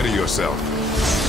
Better yourself.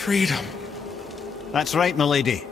Freedom. That's right, milady.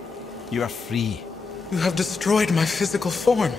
You are free. You have destroyed my physical form.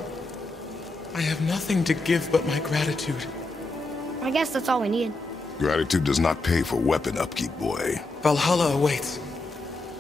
I have nothing to give but my gratitude. I guess that's all we need. Gratitude does not pay for weapon upkeep, boy. Valhalla awaits.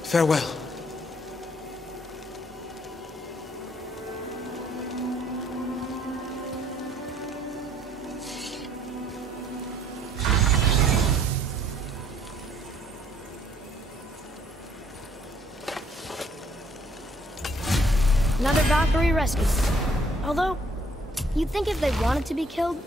Farewell. Another Valkyrie rescue. Although, you'd think if they wanted to be killed,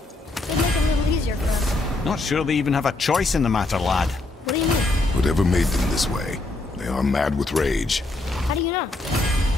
they'd make it a little easier for us. Not sure they even have a choice in the matter, lad. What do you mean? Whatever made them this way, they are mad with rage. How do you know?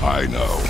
I know.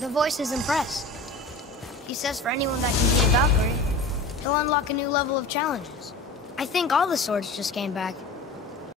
The voice is impressed. He says for anyone that can beat a Valkyrie, he'll unlock a new level of challenges. I think all the swords just came back.